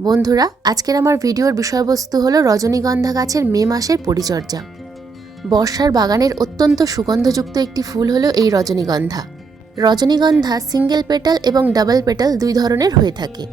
বন্ধুরা, আজকের আমার ভিডিওর বিষয়বস্তু হলো রজনীগন্ধা গাছের মে মাসের পরিচর্যা। বর্ষার বাগানের অত্যন্ত সুগন্ধযুক্ত একটি ফুল হলো এই রজনীগন্ধা। রজনীগন্ধা সিঙ্গেল পেটাল এবং ডাবল পেটাল দুই ধরনের হয়ে থাকে।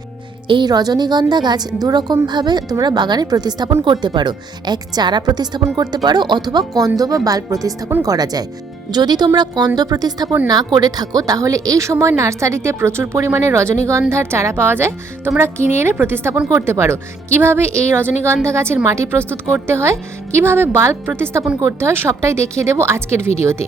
এই রজনীগন্ধা গাছ দুরকমভাবে তোমরা বাগানে প্রতিস্থাপন করতে পারো। এক চারা প্রতিস্থাপন করতে পারো অথবা কন্দ বা বাল্ব প্রতিস্থাপন করা যায়। যদি তোমরা কন্দ প্রতিস্থাপন না করে থাকো, তাহলে এই সময় নার্সারিতে প্রচুর পরিমাণে রজনীগন্ধার চারা পাওয়া যায়। তোমরা কিনে এনে প্রতিস্থাপন করতে পারো। কীভাবে এই রজনীগন্ধা গাছের মাটি প্রস্তুত করতে হয়, কীভাবে বাল্ব প্রতিস্থাপন করতে হয়, সবটাই দেখিয়ে দেবো আজকের ভিডিওতে।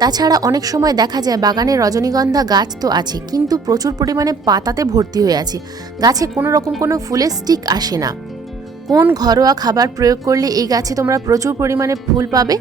তাছাড়া অনেক সময় দেখা যায় বাগানে রজনীগন্ধা গাছ তো আছে, কিন্তু প্রচুর পরিমাণে পাতাতে ভর্তি হয়ে আছে। গাছে কোনো রকম কোনো ফুলের স্টিক আসে না। কোন ঘরোয়া খাবার প্রয়োগ করলে এই গাছে তোমরা প্রচুর পরিমাণে ফুল পাবে?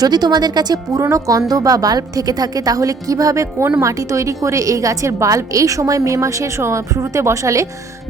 যদি তোমাদের কাছে পুরনো কন্দ বা বাল্ব থেকে থাকে, তাহলে কীভাবে কোন মাটি তৈরি করে এই গাছের বাল্ব এই সময় মে মাসের শুরুতে বসালে?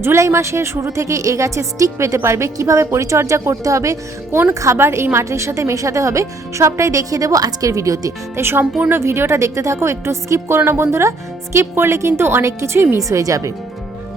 জুলাই মাসের শুরু থেকে এই গাছে স্টিক পেতে পারবে। কীভাবে পরিচর্যা করতে হবে? কোন খাবার এই মাটির সাথে মেশাতে হবে? সবটাই দেখিয়ে দেবো আজকের ভিডিওতে। তাই সম্পূর্ণ ভিডিওটা দেখতে থাকো, একটু স্কিপ করো না বন্ধুরা। স্কিপ করলে কিন্তু অনেক কিছুই মিস হয়ে যাবে।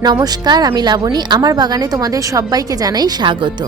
নমস্কার, আমি লাবণী। আমার বাগানে তোমাদের সবাইকে জানাই স্বাগত।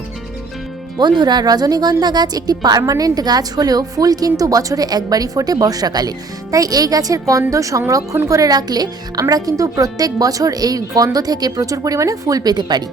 বন্ধুরা, রজনীগন্ধা গাছ একটি পার্মানেন্ট গাছ হলেও ফুল কিন্তু বছরে একবারই ফোটে বর্ষাকালে। তাই এই গাছের কন্দ সংরক্ষণ করে রাখলে আমরা কিন্তু প্রত্যেক বছর এই কন্দ থেকে প্রচুর পরিমাণে ফুল পেতে পারি।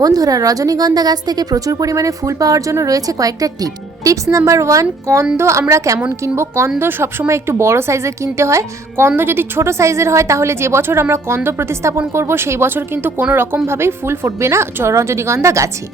বন্ধুরা, রজনীগন্ধা গাছ থেকে প্রচুর পরিমাণে ফুল পাওয়ার জন্য রয়েছে কয়েকটা টিপস টিপস নাম্বার ওয়ান, কন্দ আমরা কেমন কিনবো? কন্দ সবসময় একটু বড় সাইজের কিনতে হয়। কন্দ যদি ছোট সাইজের হয়, তাহলে যে বছর আমরা কন্দ প্রতিস্থাপন করব, সেই বছর কিন্তু কোনো রকমভাবেই ফুল ফুটবে না রজনীগন্ধা গাছে।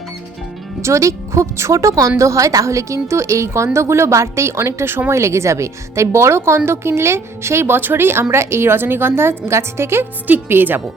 যদি খুব ছোট কন্দ হয়, তাহলে কিন্তু এই কন্দগুলো বাড়তেই অনেকটা সময় লেগে যাবে। তাই বড় কন্দ কিনলে সেই বছরই আমরা এই রজনীগন্ধা গাছ থেকে স্টিক পেয়ে যাব।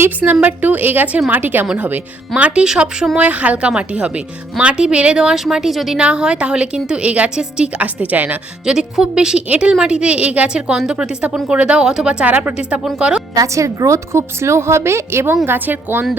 টিপস নাম্বার টু এই গাছের মাটি কেমন হবে? মাটি সবসময় হালকা মাটি হবে। মাটি বেলে দোআঁশ মাটি যদি না হয়, তাহলে কিন্তু এই গাছে স্টিক আসতে চায় না। যদি খুব বেশি এঁটেল মাটিতে এই গাছের কন্দ প্রতিস্থাপন করে দাও অথবা চারা প্রতিস্থাপন করো, গাছের গ্রোথ খুব স্লো হবে এবং গাছের কন্দ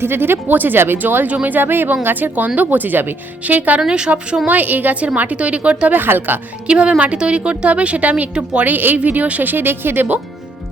ধীরে ধীরে পচে যাবে, জল জমে যাবে এবং গাছের কন্দ পচে যাবে। সেই কারণে সব সময় এই গাছের মাটি তৈরি করতে হবে হালকা। কীভাবে মাটি তৈরি করতে হবে সেটা আমি একটু পরেই এই ভিডিও শেষেই দেখিয়ে দেবো।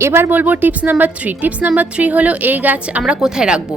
এবার বলব tips number three tips number three হলো, এই গাছ আমরা কোথায় রাখব?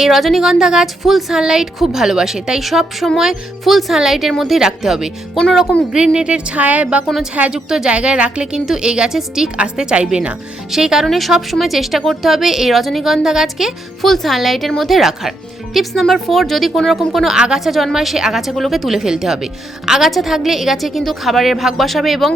এই রজনীগন্ধা গাছ ফুল সানলাইট খুব ভালোবাসে, তাই সব সময় ফুল সানলাইটের মধ্যেই রাখতে হবে। কোনো রকম গ্রিন নেটের ছায়ায় বা কোনো ছায়াযুক্ত জায়গায় রাখলে কিন্তু এই গাছে স্টিক আসতে চাইবে না। সেই কারণে সব সময় চেষ্টা করতে হবে এই রজনীগন্ধা গাছকে ফুল সানলাইটের মধ্যে রাখার। টিপস নাম্বার ফোর যদি কোনো রকম কোনো আগাছা জন্মায়, সেই আগাছাগুলোকে তুলে ফেলতে হবে। আগাছা থাকলে এই গাছে কিন্তু খাবারের ভাগ বসাবে এবং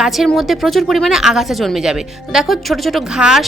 গাছের মধ্যে প্রচুর পরিমাণে আগাছা জন্মে যাবে। দেখো ছোট ছোট ঘাস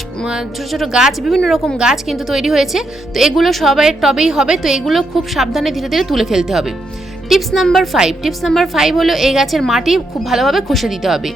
ছোট ছোট গাছ, বিভিন্ন রকম গাছ কিন্তু তৈরি হয়েছে। তো এগুলো সবাই টবেই হবে, তো এগুলো খুব সাবধানে ধীরে ধীরে তুলে ফেলতে হবে। Tips number five tips number five হলো এই গাছের মাটি খুব ভালোভাবে খুশে দিতে হবে।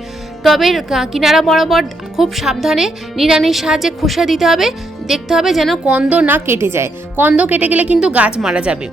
টবের কিনারা বরাবর খুব সাবধানে নিড়ানির সাহায্যে খুশে দিতে হবে। দেখতে হবে যেন কন্দ না কেটে যায়। কন্দ কেটে গেলে কিন্তু গাছ মারা যাবে।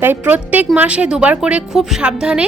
তাই প্রত্যেক মাসে দুবার করে খুব সাবধানে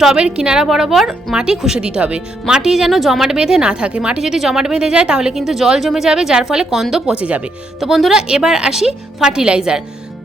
টবের কিনারা বরাবর মাটি খুশে দিতে হবে। মাটি যেন জমাট বেঁধে না থাকে। মাটি যদি জমাট বেঁধে যায়, তাহলে কিন্তু জল জমে যাবে, যার ফলে কন্দ পচে যাবে। তো বন্ধুরা, এবার আসি ফার্টিলাইজার।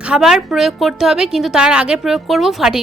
খাবার প্রয়োগ করতে হবে, কিন্তু তার আগে প্রয়োগ করব ফার্টি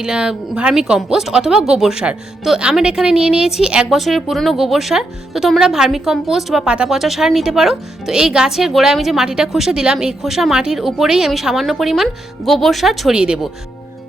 ভার্মি কম্পোস্ট অথবা গোবর সার। তো আমি এখানে নিয়ে নিয়েছি এক বছরের পুরনো গোবর সার। তো তোমরা ভার্মি কম্পোস্ট বা পাতা পচা সার নিতে পারো। তো এই গাছের গোড়ায় আমি যে মাটিটা খসে দিলাম, এই খোসা মাটির উপরেই আমি সামান্য পরিমাণ গোবর সার ছড়িয়ে দেবো।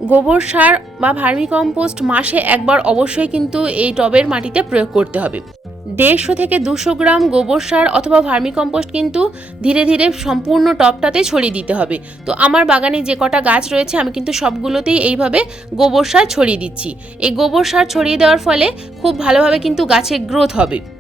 গোবর সার বা ভার্মি কম্পোস্ট মাসে একবার অবশ্যই কিন্তু এই টবের মাটিতে প্রয়োগ করতে হবে। দেড়শো থেকে দুশো গ্রাম গোবর সার অথবা ভার্মি কম্পোস্ট কিন্তু ধীরে ধীরে সম্পূর্ণ টবটাতে ছড়িয়ে দিতে হবে। তো আমার বাগানে যে কটা গাছ রয়েছে, আমি কিন্তু সবগুলোতেই এইভাবে গোবর সার ছড়িয়ে দিচ্ছি। এই গোবর সার ছড়িয়ে দেওয়ার ফলে খুব ভালোভাবে কিন্তু গাছের গ্রোথ হবে।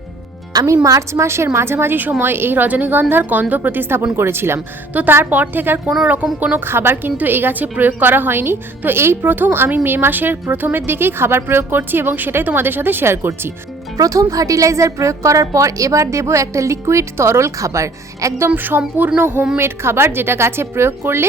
আমি মার্চ মাসের মাঝামাঝি সময় এই রজনীগন্ধার কন্দ প্রতিস্থাপন করেছিলাম। তো তারপর থেকে আর কোনো রকম কোনো খাবার কিন্তু এই গাছে প্রয়োগ করা হয়নি। তো এই প্রথম আমি মে মাসের প্রথমের দিকেই খাবার প্রয়োগ করছি এবং সেটাই তোমাদের সাথে শেয়ার করছি। প্রথম ফার্টিলাইজার প্রয়োগ করার পর এবার দেব একটা লিকুইড তরল খাবার। একদম সম্পূর্ণ হোমমেড খাবার যেটা গাছে প্রয়োগ করলে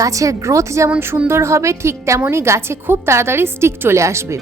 গাছের গ্রোথ যেমন সুন্দর হবে, ঠিক তেমনই গাছে খুব তাড়াতাড়ি স্টিক চলে আসবে।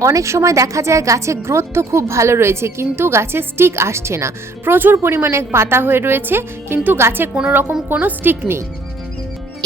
অনেক সময় দেখা যায় গাছে গ্রোথ তো খুব ভালো রয়েছে, কিন্তু গাছে স্টিক আসছে না। প্রচুর পরিমাণে পাতা হয়ে রয়েছে, কিন্তু গাছে কোনো রকম কোনো স্টিক নেই।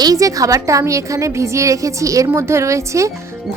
এই যে খাবারটা আমি এখানে ভিজিয়ে রেখেছি, এর মধ্যে রয়েছে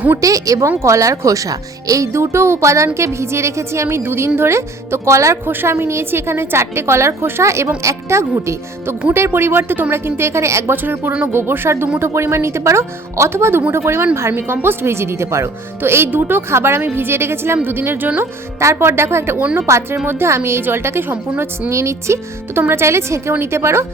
ঘুঁটে এবং কলার খোসা। এই দুটো উপাদানকে ভিজিয়ে রেখেছি আমি দুদিন ধরে। তো কলার খোসা আমি নিয়েছি এখানে চারটে কলার খোসা এবং একটা ঘুঁটে। তো ঘুঁটের পরিবর্তে তোমরা কিন্তু এখানে এক বছরের পুরনো গোবর সার দুমুঠো পরিমাণ নিতে পারো অথবা দুমুঠো পরিমাণ ভার্মি কম্পোস্ট ভিজিয়ে দিতে পারো। তো এই দুটো খাবার আমি ভিজিয়ে রেখেছিলাম দুদিনের জন্য। তারপর দেখো একটা অন্য পাত্রের মধ্যে আমি এই জলটাকে সম্পূর্ণ নিয়ে নিচ্ছি। তো তোমরা চাইলে ছেঁকেও নিতে পারো।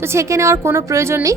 তো ছেঁকে নেওয়ার কোনো প্রয়োজন নেই।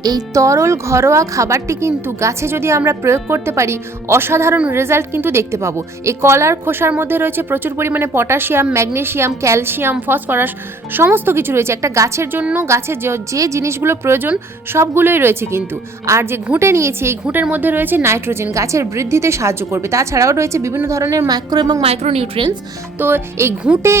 এই তরল ঘরোয়া খাবারটি কিন্তু গাছে যদি আমরা প্রয়োগ করতে পারি, অসাধারণ রেজাল্ট কিন্তু দেখতে পাবো। এই কলার খোসার মধ্যে রয়েছে প্রচুর পরিমাণে পটাশিয়াম ম্যাগনেসিয়াম ক্যালসিয়াম ফসফরাস সমস্ত কিছু রয়েছে। একটা গাছের জন্য গাছের যে- যে জিনিসগুলো প্রয়োজন, সবগুলোই রয়েছে কিন্তু। আর যে ঘুঁটে নিয়েছি, এই ঘুঁটের মধ্যে রয়েছে নাইট্রোজেন গাছের বৃদ্ধিতে সাহায্য করবে। তাছাড়াও রয়েছে বিভিন্ন ধরনের মাইক্রো এবং মাইক্রো নিউট্রিয়েন্টস তো এই ঘুঁটে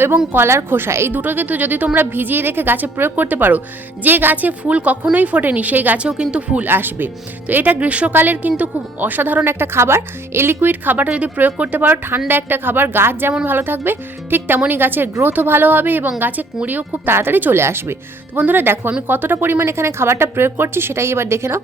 এবং কলার খোসা, এই দুটোকে তো যদি তোমরা ভিজিয়ে রেখে গাছে প্রয়োগ করতে পারো, যে গাছে ফুল কখনোই ফোটেনি সেই গাছেও কিন্তু ফুল আসবে। তো এটা গ্রীষ্মকালের কিন্তু খুব অসাধারণ একটা খাবার। এই লিকুইড খাবারটা যদি প্রয়োগ করতে পারো, ঠান্ডা একটা খাবার, গাছ যেমন ভালো থাকবে, ঠিক তেমনই গাছের গ্রোথও ভালো হবে এবং গাছে কুঁড়িও খুব তাড়াতাড়ি চলে আসবে। তো বন্ধুরা দেখো, আমি কতটা পরিমাণ এখানে খাবারটা প্রয়োগ করছি সেটাই এবার দেখে নাও।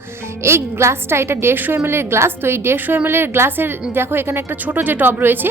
এই গ্লাসটা, এটা দেড়শো এম এর গ্লাস, তো এই দেড়শো এম এর গ্লাসের, দেখো এখানে একটা ছোট যে টব রয়েছে,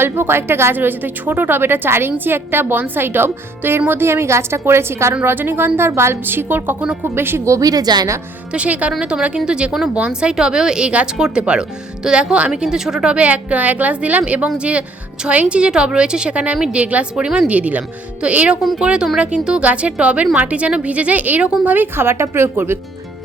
অল্প কয়েকটা গাছ রয়েছে, তো ছোট টব, এটা চার ইঞ্চি একটা বনসাই টব। তো এর মধ্যেই আমি গাছটা করেছি, কারণ রজনীগন্ধার বাল্ব শিকড় কখনো খুব বেশি গভীরে যায় না। তো সেই কারণে তোমরা কিন্তু যে কোনো বনসাই টবেও এই গাছ করতে পারো। তো দেখো, আমি কিন্তু ছোট টবে এক এক গ্লাস দিলাম এবং যে ছয় ইঞ্চি যে টব রয়েছে সেখানে আমি দেড় গ্লাস পরিমাণ দিয়ে দিলাম। তো এইরকম করে তোমরা কিন্তু গাছের টবের মাটি যেন ভিজে যায়, এইরকমভাবেই খাবারটা প্রয়োগ করবে।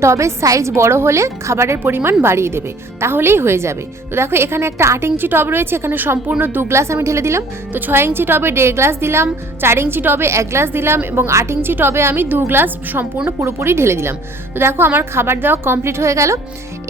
টবের সাইজ বড় হলে খাবারের পরিমাণ বাড়িয়ে দেবে। তাহলেই হয়ে যাবে। তো দেখো, এখানে একটা আট ইঞ্চি টব রয়েছে, এখানে সম্পূর্ণ দু গ্লাস আমি ঢেলে দিলাম। তো ছয় ইঞ্চি টবে দেড় গ্লাস দিলাম, চার ইঞ্চি টবে এক গ্লাস দিলাম এবং আট ইঞ্চি টবে আমি দু গ্লাস সম্পূর্ণ পুরোপুরি ঢেলে দিলাম। তো দেখো, আমার খাবার দেওয়া কমপ্লিট হয়ে গেল।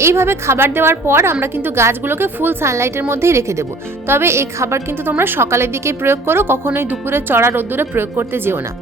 এইভাবে খাবার দেওয়ার পর আমরা কিন্তু গাছগুলোকে ফুল সানলাইটের মধ্যেই রেখে দেবো। তবে এই খাবার কিন্তু তোমরা সকালের দিকেই প্রয়োগ করো, কখনোই দুপুরে চড়া রোদ্দুরে প্রয়োগ করতে যেও না।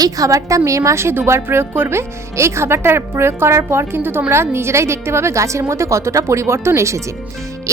এই খাবারটা মে মাসে দুবার প্রয়োগ করবে। এই খাবারটা প্রয়োগ করার পর কিন্তু তোমরা নিজেরাই দেখতে পাবে গাছের মধ্যে কতটা পরিবর্তন এসেছে।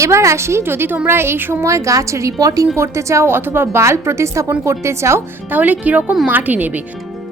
এবার আসি, যদি তোমরা এই সময় গাছ রিপোর্টিং করতে চাও অথবা বাল প্রতিস্থাপন করতে চাও, তাহলে কীরকম মাটি নেবে?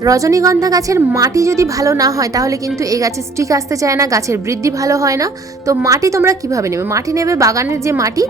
রজনীগন্ধা গাছের মাটি যদি ভালো না হয়, তাহলে কিন্তু এই গাছে স্টিক আসতে চায় না, গাছের বৃদ্ধি ভালো হয় না। তো মাটি তোমরা কীভাবে নেবে? মাটি নেবে বাগানের যে মাটি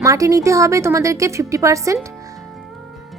মাটি নিতে হবে তোমাদেরকে fifty percent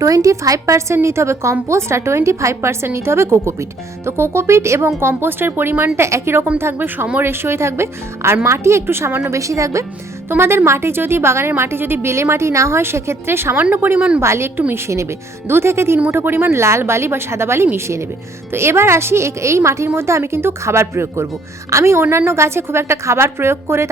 twenty five percent নিতে হবে কম্পোস্ট আর টোয়েন্টি ফাইভ পার্সেন্ট নিতে হবে কোকোপিট তো কোকোপিট এবং কম্পোস্টের পরিমাণটা একই রকম থাকবে, সম রেশিওই থাকবে, আর মাটি একটু সামান্য বেশি থাকবে। তোমাদের মাটি যদি, বাগানের মাটি যদি বেলে মাটি না হয়, সেক্ষেত্রে সামান্য পরিমাণ বালি একটু মিশিয়ে নেবে। দু থেকে তিন মুঠো পরিমাণ লাল বালি বা সাদা বালি মিশিয়ে নেবে। তো এবার আসি এই মাটির মধ্যে আমি কিন্তু খাবার প্রয়োগ করব। আমি অন্যান্য গাছে খুব একটা খাবার প্রয়োগ করে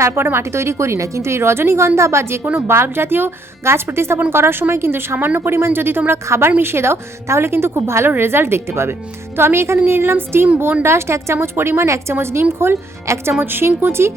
তারপরে মাটি তৈরি করি না। কিন্তু এই রজনীগন্ধা বা যে কোনো বাল্ব জাতীয় গাছ প্রতিস্থাপন করার সময় কিন্তু সামান্য পরিমাণ যদি তোমরা খাবার মিশিয়ে দাও, তাহলে কিন্তু খুব ভালো রেজাল্ট দেখতে পাবে। তো আমি এখানে নিয়ে নিলাম স্টিম, বোন ডাস্ট, এক চামচ পরিমাণ, এক চামচ নিম খোল, এক চামচ শিংকুচি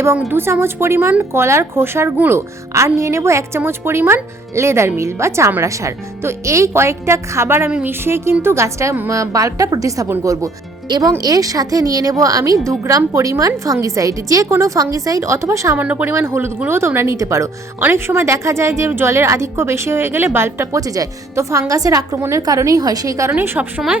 এবং দু চামচ পরিমাণ কলার খোসার গুঁড়ো আর নিয়ে নেব এক চামচ পরিমাণ লেদার মিল বা চামড়া সার তো এই কয়েকটা খাবার আমি মিশিয়ে কিন্তু গাছটা বাল্বটা প্রতিস্থাপন করব। এবং এর সাথে নিয়ে নেব আমি দু গ্রাম পরিমাণ ফাঙ্গিসাইড যে কোনো ফাঙ্গিসাইড অথবা সামান্য পরিমাণ হলুদ গুঁড়োও তোমরা নিতে পারো। অনেক সময় দেখা যায় যে জলের আধিক্য বেশি হয়ে গেলে বাল্বটা পচে যায়। তো ফাঙ্গাসের আক্রমণের কারণেই হয়। সেই কারণেই সবসময়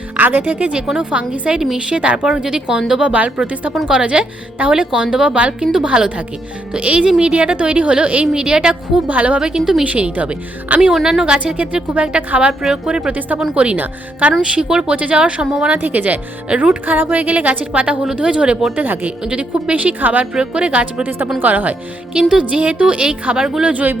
আগে থেকে যে কোনো ফাঙ্গিসাইড মিশিয়ে তারপর যদি কন্দ বা বাল্ব প্রতিস্থাপন করা যায়, তাহলে কন্দ বা বাল্ব কিন্তু ভালো থাকে। তো এই যে মিডিয়াটা তৈরি হলো, এই মিডিয়াটা খুব ভালোভাবে কিন্তু মিশিয়ে নিতে হবে। আমি অন্যান্য গাছের ক্ষেত্রে খুব একটা খাবার প্রয়োগ করে প্রতিস্থাপন করি না। কারণ শিকড় পচে যাওয়ার সম্ভাবনা থেকে যায়। রুট খারাপ হয়ে গেলে গাছের পাতা হলুদ হয়ে ঝরে পড়তে থাকে। যদি খুব বেশি খাবার প্রয়োগ করে গাছ প্রতিস্থাপন করা হয়। কিন্তু যেহেতু এই খাবারগুলো জৈব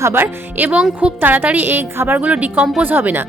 খাবার এবং খুব তাড়াতাড়ি এই খাবারগুলো ডিকম্পোজ হবে না,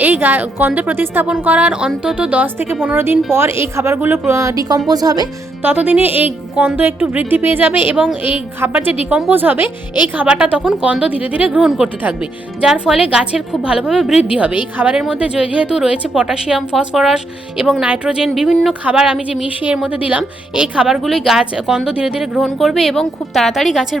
এই কন্দ প্রতিস্থাপন করার অন্তত দশ থেকে পনেরো দিন পর এই খাবারগুলো ডিকম্পোজ হবে। ততদিনে এই কন্দ একটু বৃদ্ধি পেয়ে যাবে এবং এই খাবার যে ডিকম্পোজ হবে, এই খাবারটা তখন কন্দ ধীরে ধীরে গ্রহণ করতে থাকবে। যার ফলে গাছের খুব ভালোভাবে বৃদ্ধি হবে। এই খাবারের মধ্যে যেহেতু রয়েছে পটাশিয়াম ফসফরাস এবং নাইট্রোজেন বিভিন্ন খাবার আমি যে মিশিয়ে এর মধ্যে দিলাম, এই খাবারগুলোই গাছ, কন্দ ধীরে ধীরে গ্রহণ করবে এবং খুব তাড়াতাড়ি গাছের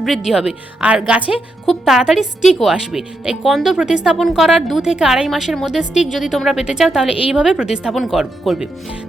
বৃদ্ধি হবে। আর গাছে খুব তাড়াতাড়ি স্টিকও আসবে। তাই কন্দ প্রতিস্থাপন করার দু থেকে আড়াই মাসের মধ্যে স্টিক যদি তোমরা পেতে চাও, তাহলে এইভাবে প্রতিস্থাপন কর- করবে।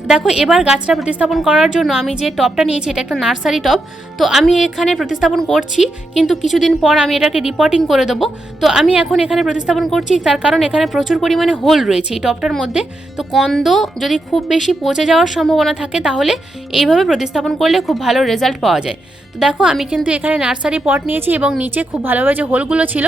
দেখো, এবার গাছটা প্রতিস্থাপন করার জন্য আমি যে টপটা নিয়েছি, এটা একটা নার্সারি টব তো আমি এখানে প্রতিস্থাপন করছি, কিন্তু কিছুদিন পর আমি এটাকে রিপোর্টিং করে দেবো। তো আমি এখন এখানে প্রতিস্থাপন করছি, তার কারণ এখানে প্রচুর পরিমাণে হোল রয়েছে এই টবটার মধ্যে। তো কন্দ যদি খুব বেশি পচে যাওয়ার সম্ভাবনা থাকে, তাহলে এইভাবে প্রতিস্থাপন করলে খুব ভালো রেজাল্ট পাওয়া যায়। তো দেখো, আমি কিন্তু এখানে নার্সারি পট নিয়েছি এবং নিচে খুব ভালোভাবে যে হোলগুলো ছিল,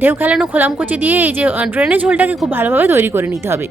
ঢেউ খেলানো খোলামকুচি দিয়ে এই যে ড্রেনেজ হোলটাকে খুব ভালোভাবে তৈরি করে নিতে হবে।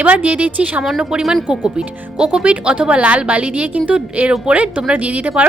এবার দিয়ে দিচ্ছি সামান্য পরিমাণ কোকোপিট কোকোপিট অথবা লাল বালি দিয়ে কিন্তু এর উপরে তোমরা দিয়ে দিতে পারো।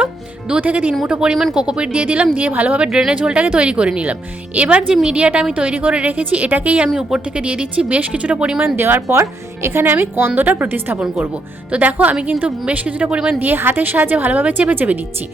দু থেকে তিন মুঠো পরিমাণ কোকোপিট দিয়ে দিলাম, দিয়ে ভালোভাবে ড্রেনের ঝোলটাকে তৈরি করে নিলাম। এবার যে মিডিয়াটা আমি তৈরি করে রেখেছি, এটাকেই আমি উপর থেকে দিয়ে দিচ্ছি। বেশ কিছুটা পরিমাণ দেওয়ার পর এখানে আমি কন্দটা প্রতিস্থাপন করব। তো দেখো, আমি কিন্তু বেশ কিছুটা পরিমাণ দিয়ে হাতের সাহায্যে ভালোভাবে চেপে চেপে দিচ্ছি।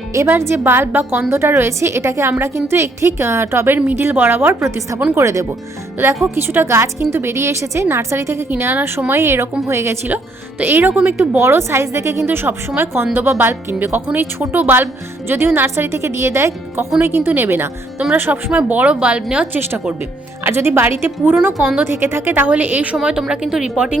এবার যে বাল্ব বা কন্দটা রয়েছে, এটাকে আমরা কিন্তু ঠিক টবের মিডিল বরাবর প্রতিস্থাপন করে দেব। তো দেখো, কিছুটা গাছ কিন্তু বেরিয়ে এসেছে। নার্সারি থেকে কিনে আনার সময় এরকম হয়ে গেছিল। তো এইরকম একটু বড় সাইজ দেখে কিন্তু সবসময় কন্দ বা বাল্ব কিনবে। কখনোই ছোট বাল্ব যদিও নার্সারি থেকে দিয়ে দেয়, কখনোই কিন্তু নেবে না। তোমরা সবসময় বড় বাল্ব নেওয়ার চেষ্টা করবে। আর যদি বাড়িতে পুরনো কন্দ থেকে থাকে, তাহলে এই সময় তোমরা কিন্তু রিপোর্টিং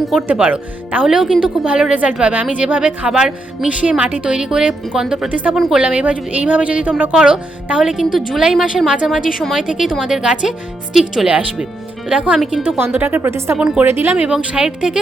করতে পারো। তাহলেও কিন্তু খুব ভালো রেজাল্ট পাবে। আমি যেভাবে খাবার মিশিয়ে মাটি তৈরি করে কন্দ প্রতিস্থাপন করলাম এইভাবে এইভাবে যদি তোমরা করো, তাহলে কিন্তু জুলাই মাসের মাঝামাঝি সময় থেকেই তোমাদের গাছে স্টিক চলে আসবে। তো দেখো, আমি কিন্তু কন্দটাকে প্রতিস্থাপন করে দিলাম এবং সাইড থেকে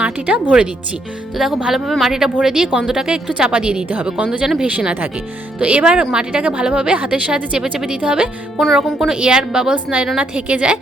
মাটিটা ভরে দিচ্ছি। তো দেখো, ভালোভাবে মাটিটা ভরে দিয়ে কন্দটাকে একটু চাপা দিয়ে দিতে হবে, কন্দ যেন ভেসে না থাকে। তো এবার মাটিটাকে ভালোভাবে হাতের সাহায্যে চেপে চেপে দিতে হবে। কোনো রকম কোনো এয়ার বাবলস না যেন না থেকে যায়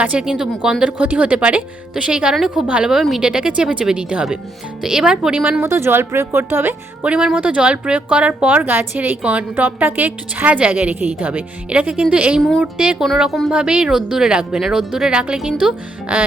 গাছের কিন্তু কন্দর ক্ষতি হতে পারে। তো সেই কারণে খুব ভালোভাবে মিডিয়াটাকে চেপে চেপে দিতে হবে। তো এবার পরিমাণ মতো জল প্রয়োগ করতে হবে। পরিমাণ মতো জল প্রয়োগ করার পর গাছের এই ক- টপটাকে একটু ছায়া জায়গায় রেখে দিতে হবে। এটাকে কিন্তু এই মুহূর্তে কোনো রকমভাবেই রোদ্দুরে রাখবে না। রোদ্দুরে রাখলে কিন্তু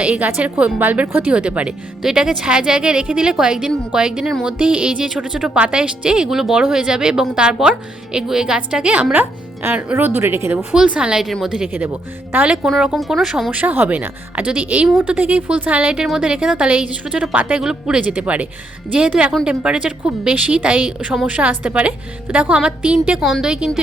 এই গাছের বাল্বের ক্ষতি হতে পারে। তো এটাকে ছায়া জায়গায় রেখে দিলে কয়েকদিন, কয়েকদিনের মধ্যেই এই যে ছোট ছোট পাতা এসছে, এগুলো বড় হয়ে যাবে এবং তারপর এই গাছটাকে আমরা আর রোদ্দুরে রেখে দেবো ফুল সানলাইটের মধ্যে রেখে দেবো। তাহলে কোনো রকম কোনো সমস্যা হবে না। আর যদি এই মুহূর্ত থেকেই ফুল সানলাইটের মধ্যে রেখে দাও, তাহলে এই ছোটো ছোটো পাতাগুলো পুড়ে যেতে পারে। যেহেতু এখন টেম্পারেচার খুব বেশি, তাই সমস্যা আসতে পারে। তো দেখো, আমার তিনটে কন্দই কিন্তু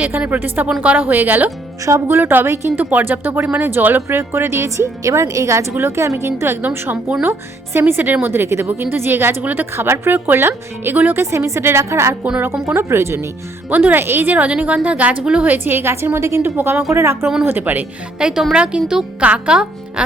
এখানে প্রতিস্থাপন করা হয়ে গেল। সবগুলো টবেই কিন্তু পর্যাপ্ত পরিমাণে জলও প্রয়োগ করে দিয়েছি। এবার এই গাছগুলোকে আমি কিন্তু একদম সম্পূর্ণ সেমিসেটের মধ্যে রেখে দেবো। কিন্তু যে গাছগুলোতে খাবার প্রয়োগ করলাম, এগুলোকে সেমিসেটে রাখার আর কোনো রকম কোনো প্রয়োজন নেই। বন্ধুরা, এই যে রজনীগন্ধার গাছগুলো হয়েছে, এই গাছের মধ্যে কিন্তু পোকামাকড়ের আক্রমণ হতে পারে। তাই তোমরা কিন্তু কাকা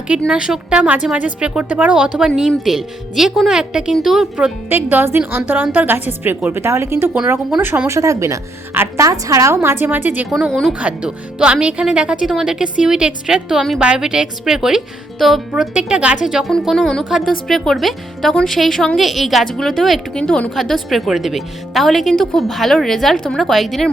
কীটনাশকটা মাঝে মাঝে স্প্রে করতে পারো অথবা নিম তেল। যে কোনো একটা কিন্তু প্রত্যেক দশ দিন অন্তর অন্তর গাছে স্প্রে করবে। তাহলে কিন্তু কোনো রকম কোনো সমস্যা থাকবে না। আর তাছাড়াও মাঝে মাঝে যে কোনো অনুখাদ্য। তো আমি এখানে দেখাচ্ছি তোমাদেরকে সিউইট এক্সট্র্যাক্ট তো আমি বায়োবিটা স্প্রে করি। তো প্রত্যেকটা গাছে যখন কোনো অনুখাদ্য স্প্রে করবে, তখন সেই সঙ্গে এই গাছগুলোতেও একটু কিন্তু অনুখাদ্য স্প্রে করে দেবে। তাহলে কিন্তু খুব ভালো রেজাল্ট তোমরা কয়েকদিনের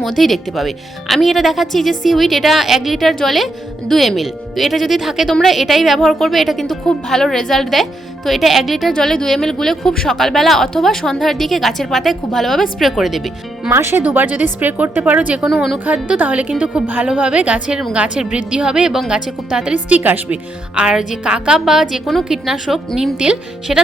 মধ্যেই দেখতে পাবে। আমি এটা দেখাচ্ছি যে সিউইট, এটা এক লিটার জলে দু এমএল। তো এটা যদি থাকে তোমরা, এটাই ব্যবহার করবে। এটা কিন্তু খুব ভালো রেজাল্ট দেয়। তো এটা এক লিটার জলে দু এমএল গুলে খুব সকালবেলা অথবা সন্ধ্যার দিকে গাছের পাতায় খুব ভালোভাবে স্প্রে করে দেবে। মাসে দুবার যদি স্প্রে করতে পারো যে কোনো অনুখাদ্য, তাহলে কিন্তু খুব ভালোভাবে গাছের গাছের বৃদ্ধি হবে এবং গাছে খুব তাড়াতাড়ি স্টিক আসবে। আর যে কাকা বা যে কোনো কীটনাশক, নিম তেল, সেটা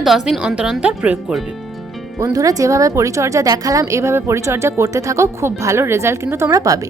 দশ দিন অন্তর অন্তর প্রয়োগ করবে। বন্ধুরা, যেভাবে পরিচর্যা দেখালাম, এভাবে পরিচর্যা করতে থাকো, খুব ভালো রেজাল্ট কিন্তু তোমরা পাবে।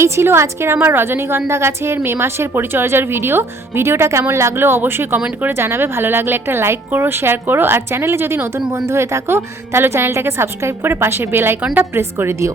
এই ছিল আজকের আমার রজনীগন্ধা গাছের মে মাসের পরিচর্যার ভিডিও ভিডিওটা কেমন লাগল অবশ্যই কমেন্ট করে জানাবে। ভালো লাগলে একটা লাইক করো শেয়ার করো, আর চ্যানেলে যদি নতুন বন্ধু হয়ে থাকো, তাহলে চ্যানেলটাকে সাবস্ক্রাইব করে পাশে বেল আইকনটা প্রেস করে দিও।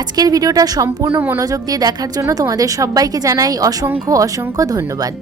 আজকের ভিডিওটা সম্পূর্ণ মনোযোগ দিয়ে দেখার জন্য তোমাদের সবাইকে জানাই অসংখ্য অসংখ্য ধন্যবাদ।